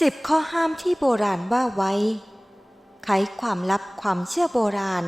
สิบข้อห้ามที่โบราณว่าไว้ ไขความลับความเชื่อโบราณ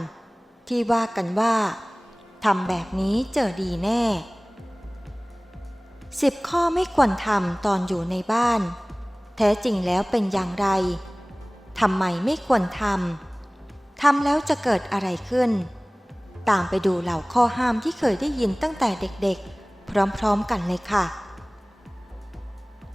ที่ว่ากันว่าทำแบบนี้เจอดีแน่สิบข้อไม่ควรทำตอนอยู่ในบ้าน แท้จริงแล้วเป็นอย่างไรทำไมไม่ควรทำทำแล้วจะเกิดอะไรขึ้น ตามไปดูเหล่าข้อห้ามที่เคยได้ยินตั้งแต่เด็กๆ พร้อมๆกันเลยค่ะ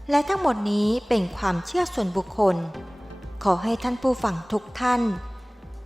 และทั้งหมดนี้เป็นความเชื่อส่วนบุคคล ขอให้ท่านผู้ฟังทุกท่าน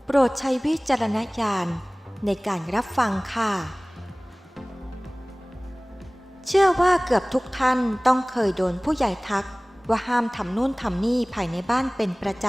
โปรดใช้วิจารณญาณในการรับฟังค่ะ เชื่อว่าเกือบทุกท่านต้องเคยโดนผู้ใหญ่ทักว่าห้ามทำนู่นทำนี่ภายในบ้านเป็นประจ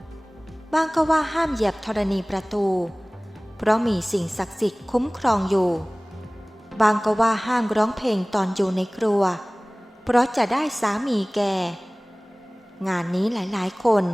ำบางก็ว่าห้ามเหยียบธรณีประตู เพราะมีสิ่งศักดิ์สิทธิ์คุ้มครองอยู่ บางก็ว่าห้ามร้องเพลงตอนอยู่ในครัวเเพราะจะได้สามีแก งานนี้หลายๆ คน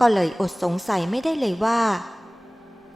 ก็เลยอดสงสัยไม่ได้เลยว่า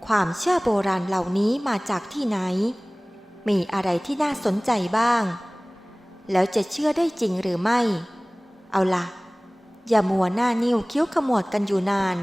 ความเชื่อโบราณเหล่านี้มาจากที่ไหน มีอะไรที่น่าสนใจบ้าง แล้วจะเชื่อได้จริงหรือไม่ เอาละอย่ามัวหน้านิ้วคิ้วขมวดกันอยู่นาน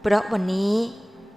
เพราะวันนี้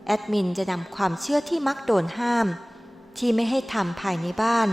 แอดมินจะนำความเชื่อที่มักโดนห้าม ที่ไม่ให้ทำภายในบ้าน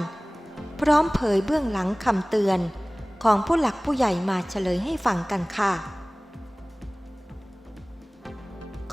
พร้อมเผยเบื้องหลังคำเตือน ของผู้หลักผู้ใหญ่มาเฉลยให้ฟังกันค่ะ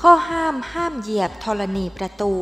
ข้อห้ามห้ามเหยียบธรณีประตู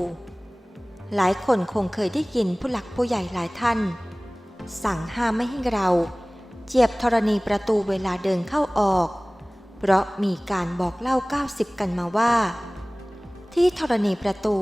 หลายคนคงเคยได้ยินผู้หลักผู้ใหญ่หลายท่าน สั่งห้ามไม่ให้เราเหยียบธรณีประตูเวลาเดินเข้าออก เพราะมีการบอกเล่า 90 กันมาว่า ที่ธรณีประตู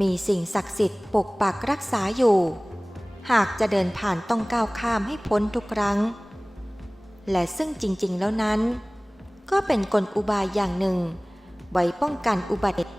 มีสิ่งศักดิ์สิทธิ์ปกปักรักษาอยู่หากจะเดินผ่านต้องก้าวข้ามให้พ้นทุกครั้ง และซึ่งจริงๆ แล้วนั้น ก็เป็นกลอุบายอย่างหนึ่ง ไว้ป้องกันอุบัติเหตุ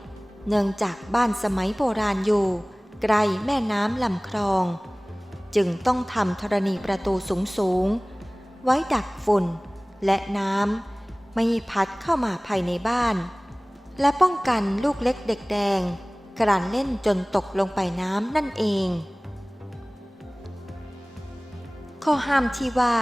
เนื่องจากบ้านสมัยโบราณอยู่ ไกลแม่น้ำลำคลอง จึงต้องทำธรณีประตูสูงๆ ไว้ดักฝุ่นและน้ำไม่ให้พัดเข้ามาภายในบ้าน และป้องกันลูกเล็กเด็กแดงกระนเล่นจนตกลงไปน้ำนั่นเอง ข้อห้ามที่ว่า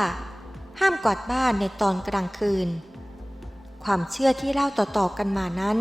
ห้ามกวาดบ้านในตอนกลางคืน ความเชื่อที่เล่าต่อๆกันมานั้น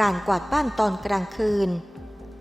การกวาดบ้านตอนกลางคืน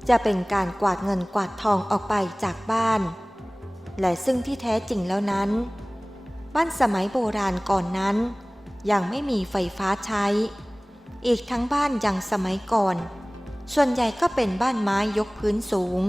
จะเป็นการกวาดเงินกวาดทองออกไปจากบ้าน และซึ่งที่แท้จริงแล้วนั้น บ้านสมัยโบราณก่อนนั้น ยังไม่มีไฟฟ้าใช้ อีกทั้งบ้านยังสมัยก่อน ส่วนใหญ่ก็เป็นบ้านไม้ยกพื้นสูง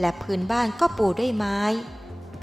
และพื้นบ้านก็ปูด้วยไม้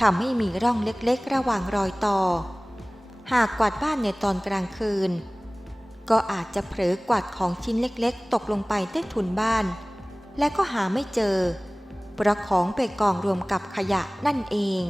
ทำให้มีร่องเล็กๆ ระหว่างรอยต่อ หากกวาดบ้านในตอนกลางคืน ก็อาจจะเผลอกวาดของชิ้นเล็กๆ ตกลงไปใต้ถุนบ้าน และก็หาไม่เจอเพราะของไปกองรวมกับขยะนั่นเอง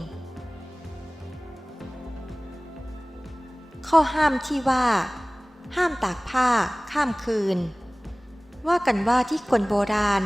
ข้อห้ามที่ว่า ห้ามตากผ้าข้ามคืน ว่ากันว่าที่คนโบราณ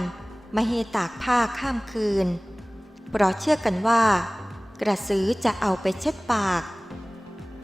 ไม่ให้ตากผ้าข้ามคืน เพราะเชื่อกันว่า กระสือจะเอาไปเช็ดปาก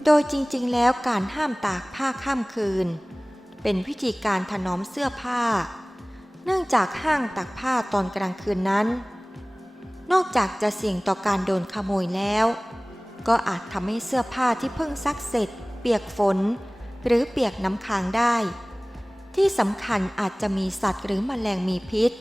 โดยจริงๆ แล้วการห้ามตากผ้าข้ามคืน เป็นวิธีการถนอมเสื้อผ้า เนื่องจากห้างตากผ้าตอนกลางคืนนั้น นอกจากจะเสี่ยงต่อการโดนขโมยแล้ว ก็อาจทำให้เสื้อผ้าที่เพิ่งซักเสร็จ เปียกฝน หรือเปียกน้ำค้างได้ ที่สำคัญอาจจะมีสัตว์หรือมแมลงมีพิษ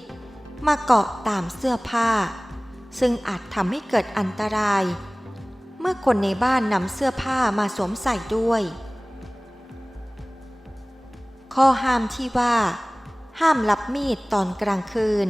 มาเกาะตามเสื้อผ้า ซึ่งอาจทำให้เกิดอันตราย เมื่อคนในบ้านนำเสื้อผ้ามาสวมใส่ด้วย ข้อห้ามที่ว่า ห้ามรับมีดตอนกลางคืน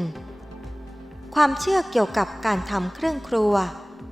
ความเชื่อเกี่ยวกับการทำเครื่องครัว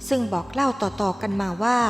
ซึ่งบอกเล่าต่อๆกันมาว่า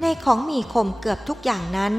ในของมีคมเกือบทุกอย่างนั้น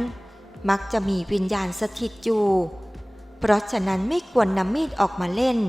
มักจะมีวิญญาณสถิตอยู่ เพราะฉะนั้นไม่ควรนำมีดออกมาเล่น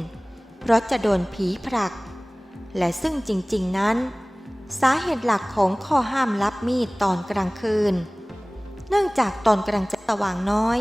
เพราะจะโดนผีผลัก และซึ่งจริงๆนั้น สาเหตุหลักของข้อห้ามรับมีดตอนกลางคืน เนื่องจากตอนกลางจะสว่างน้อย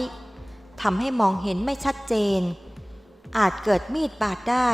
ทำให้มองเห็นไม่ชัดเจน อาจเกิดมีดบาดได้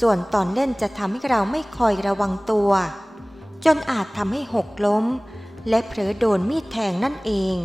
ส่วนตอนเล่นจะทำให้เราไม่คอยระวังตัว จนอาจทำให้หกล้ม และเผลอโดนมีดแทงนั่นเอง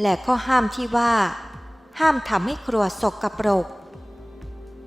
และข้อห้ามที่ว่า ห้ามทำให้ครัวสกกระปรก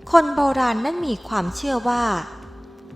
คนโบราณนั้นมีความเชื่อว่า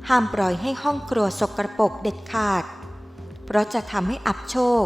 ห้ามปล่อยให้ห้องครัวสกรปรกเด็ดขาด เพราะจะทำให้อับโชค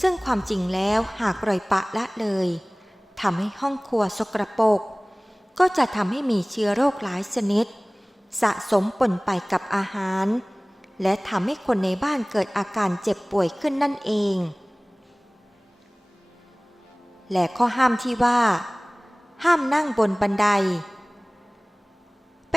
ซึ่งความจริงแล้วหากปล่อยปะละเลยทำให้ห้องครัวสกรปรกก็จะทำให้มีเชื้อโรคหลายชนิด สะสมปนไปกับอาหาร และทำให้คนในบ้านเกิดอาการเจ็บป่วยขึ้นนั่นเอง และข้อห้ามที่ว่า ห้ามนั่งบนบันได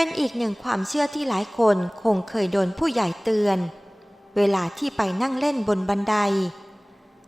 เป็นอีกหนึ่งความเชื่อที่หลายคนคงเคยโดนผู้ใหญ่เตือน เวลาที่ไปนั่งเล่นบนบันได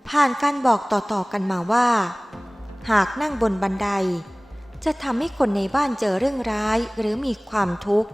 ผ่านการบอกต่อๆกันมาว่า หากนั่งบนบันได จะทำให้คนในบ้านเจอเรื่องร้ายหรือมีความทุกข์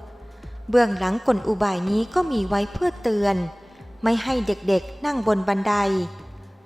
เบื้องหลังกลอุบายนี้ก็มีไว้เพื่อเตือน ไม่ให้เด็กๆนั่งบนบันได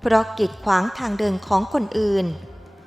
เพราะกีดขวางทางเดินของคนอื่น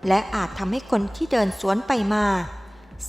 และอาจทำให้คนที่เดินสวนไปมา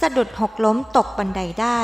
สะดุดหกล้มตกบันไดได้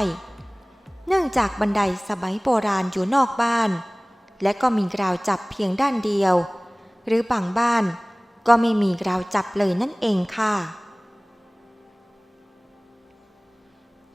เนื่องจากบันไดสมัยโบราณอยู่นอกบ้าน และก็มีราวจับเพียงด้านเดียว หรือบางบ้านก็ไม่มีราวจับเลยนั่นเองค่ะ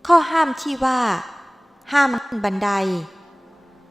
ข้อห้ามที่ว่า ห้ามขึ้นบันได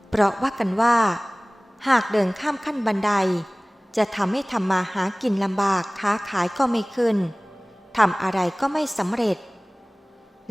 เพราะว่ากันว่า หากเดินข้ามขั้นบันได จะทำให้ทำมาหากินลำบากค้าขายก็ไม่ขึ้นทำอะไรก็ไม่สำเร็จ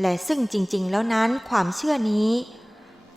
และซึ่งจริงๆ แล้วนั้นความเชื่อนี้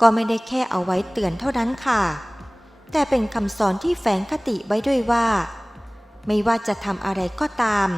ก็ไม่ได้แค่เอาไว้เตือนเท่านั้นค่ะ แต่เป็นคำสอนที่แฝงคติไว้ด้วยว่า ไม่ว่าจะทำอะไรก็ตาม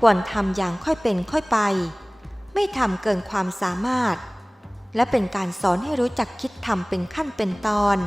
ควรทำอย่างค่อยเป็นค่อยไป ไม่ทำเกินความสามารถ และเป็นการสอนให้รู้จักคิดทำเป็นขั้นเป็นตอน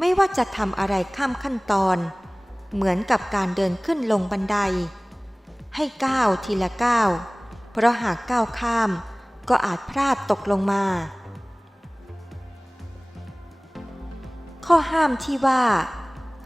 ไม่ว่าจะทำอะไรข้ามขั้นตอน เหมือนกับการเดินขึ้นลงบันได ให้ก้าวทีละก้าว เพราะหากก้าวข้ามก็อาจพลาดตกลงมา ข้อห้ามที่ว่า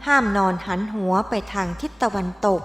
ห้ามนอนหันหัวไปทางทิศตะวันตก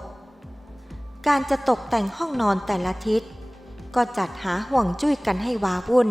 การจะตกแต่งห้องนอนแต่ละทิศ ก็จัดหาห่วงจุ้ยกันให้วาวุ่น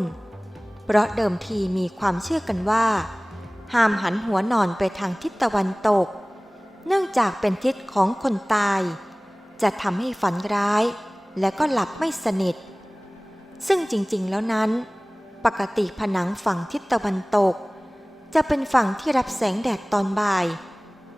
เพราะเดิมทีมีความเชื่อกันว่า ห้ามหันหัวนอนไปทางทิศตะวันตก เนื่องจากเป็นทิศของคนตาย จะทำให้ฝันร้าย และก็หลับไม่สนิท ซึ่งจริงๆแล้วนั้น ปกติผนังฝั่งทิศตะวันตก จะเป็นฝั่งที่รับแสงแดดตอนบ่าย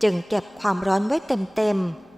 จึงเก็บความร้อนไว้เต็ม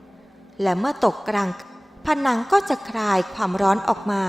ๆ และเมื่อตกกลาง ผนังก็จะคลายความร้อนออกมา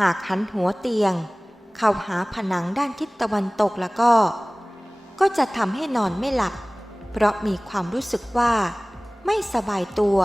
หากหันหัวเตียง เข้าหาผนังด้านทิศตะวันตกแล้วก็ ก็จะทำให้นอนไม่หลับ เพราะมีความรู้สึกว่าไม่สบายตัว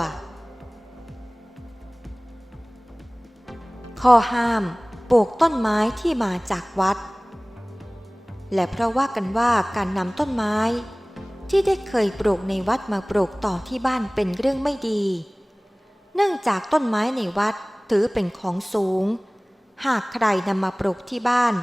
ข้อห้ามปลูกต้นไม้ที่มาจากวัด และเพราะว่ากันว่าการนำต้นไม้ ที่ได้เคยปลูกในวัดมาปลูกต่อที่บ้านเป็นเรื่องไม่ดี เนื่องจากต้นไม้ในวัดถือเป็นของสูง หากใครนำมาปลูกที่บ้าน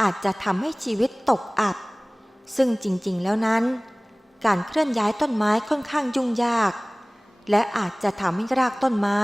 อาจจะทำให้ชีวิตตกอับ ซึ่งจริงๆแล้วนั้น การเคลื่อนย้ายต้นไม้ค่อนข้างยุ่งยาก และอาจจะทำให้รากต้นไม้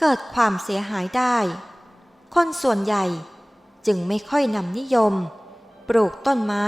เกิดความเสียหายได้ คนส่วนใหญ่จึงไม่ค่อยนำนิยม ปลูกต้นไม้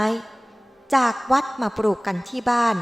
จากวัดมาปลูกกันที่บ้าน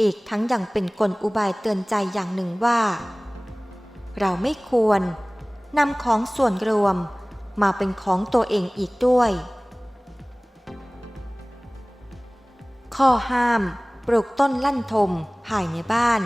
อีกทั้งยังเป็นกลอุบายเตือนใจอย่างหนึ่งว่า เราไม่ควรนำของส่วนรวมมาเป็นของตัวเองอีกด้วย ข้อห้าม ปลูกต้นลั่นทมภายในบ้าน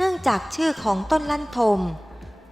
เนื่องจากชื่อของต้นลั่นทม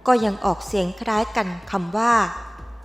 ก็ยังออกเสียงคล้ายกันคำว่า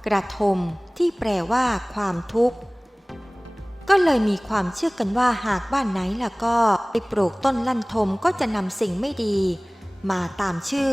กระทมที่แปลว่าความทุกข์ ก็เลยมีความเชื่อกันว่าหากบ้านไหนล่ะก็ไปปลูกต้นลั่นทมก็จะนำสิ่งไม่ดี มาตามชื่อ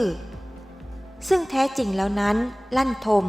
ซึ่งแท้จริงแล้วนั้น ลั่นทม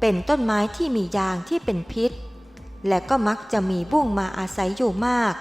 เป็นต้นไม้ที่มียางที่เป็นพิษ และก็มักจะมีบุ้งมาอาศัยอยู่มาก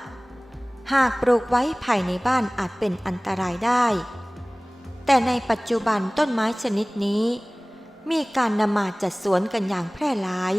หากปลูกไว้ภายในบ้านอาจเป็นอันตรายได้ แต่ในปัจจุบันต้นไม้ชนิดนี้ มีการนำมาจัดสวนกันอย่างแพร่หลาย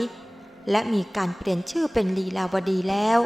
และมีการเปลี่ยนชื่อเป็นลีลาวดีแล้ว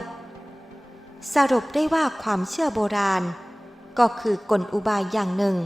สรุปได้ว่าความเชื่อโบราณ ก็คือกลอุบายอย่างหนึ่ง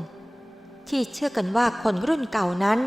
ที่เชื่อกันว่าคนรุ่นเก่านั้น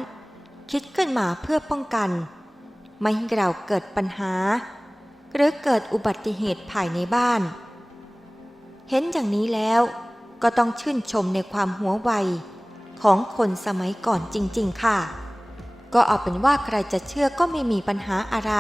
คิดขึ้นมาเพื่อป้องกัน ไม่ให้เราเกิดปัญหา หรือเกิดอุบัติเหตุภายในบ้าน เห็นอย่างนี้แล้วก็ต้องชื่นชมในความหัวไว ของคนสมัยก่อนจริง ๆ ค่ะ ก็เอาเป็นว่าใครจะเชื่อก็ไม่มีปัญหาอะไร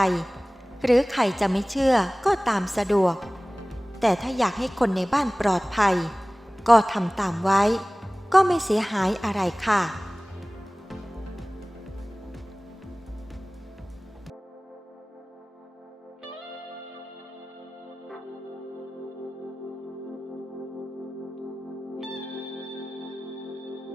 หรือใครจะไม่เชื่อก็ตามสะดวก แต่ถ้าอยากให้คนในบ้านปลอดภัย ก็ทำตามไว้ ก็ไม่เสียหายอะไรค่ะ